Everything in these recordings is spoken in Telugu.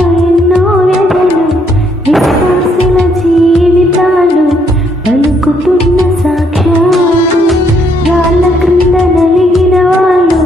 ఎన్నో వ్యధలు విశ్వాసుల జీవితాలు పలుకుతున్న సాక్ష్యాలు. రాళ్ళ క్రింద నలిగిన వాళ్ళు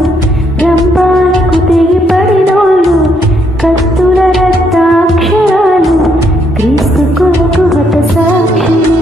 రంపాలకు తెగిపడినోళ్ళు కత్తుల రక్తాక్షరాలు క్రీస్తు కొరకు హత సాక్షులు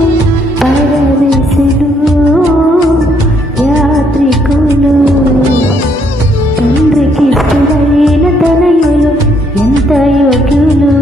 త్యాగులు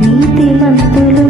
నీతిమంతులు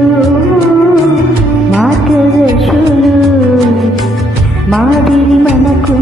మార్గదర్శులు మాదిరి మనకు